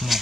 Hei,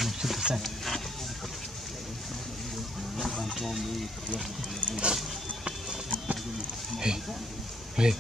hei,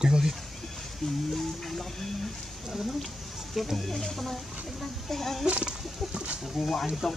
kau lagi? Aku antok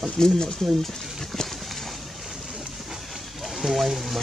Rồi. đi quay gì này đi nữa chơi quay mà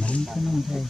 mấy cái năm thôi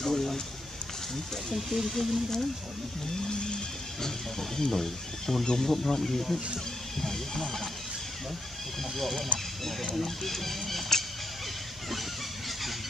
Rồi, con giống rộn rộn gì thế?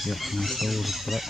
Được, sâu được đấy.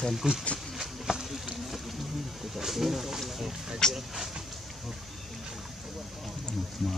Xem cung. Mà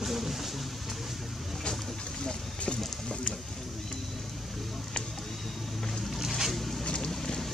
you.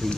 Cùng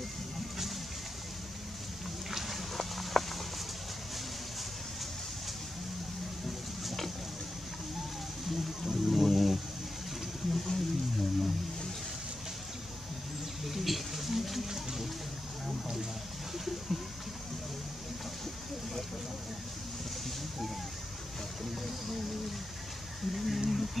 É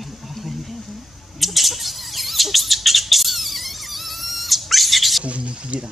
Kung tira.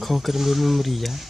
Kau kerana memberi.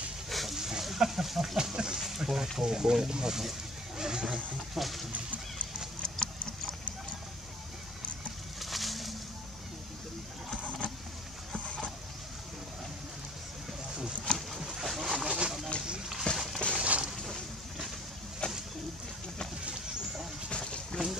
cái cuốn cái cuốn phải đi.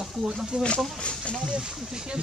Aku aku memang kenal dia sikit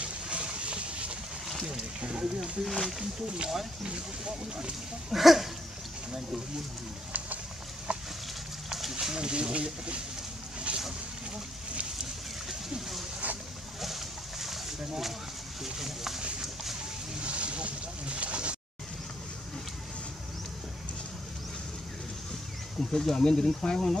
cũng phải giờ mình đến khoai không? nó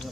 Tốt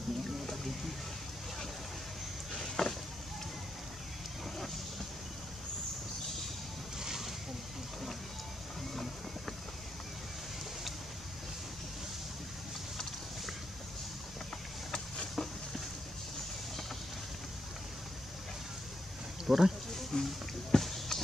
đấy.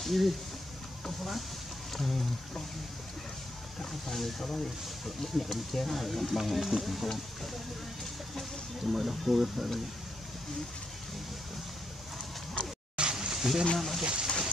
Ừ. nhận chén này Bằng này cục con. Tôi mới đọc cô phải đây.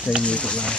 Đây nhiều cục là.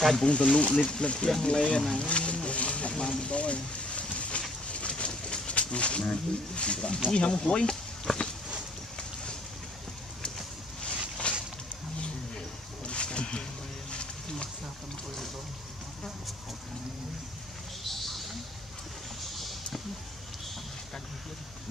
Cảnh cũng từ lụ lên lên tiếng lên này.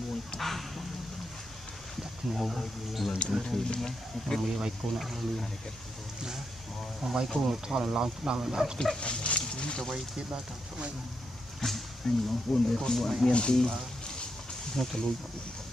មួយដាក់គ្នាហើយយើងទៅធ្វើមកវាវាយកូនអត់មានមកវាយកូនថតឡើងផ្ដាំដាក់ផ្ទះទៅវាយទៀតដល់ខាងស្បែកអញបងប្អូនវាខ្លួនអត់មានទីខ្ញុំទៅលួច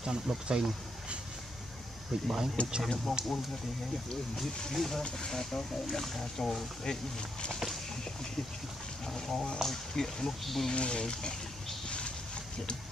ចាំដុកផ្សេងពេកបាយពេកចាំបងប្អូនគ្នាទេយឺតយឺតថាតោះដាក់ថាចូលអេអោអោគៀកនោះមើលមួយហើយ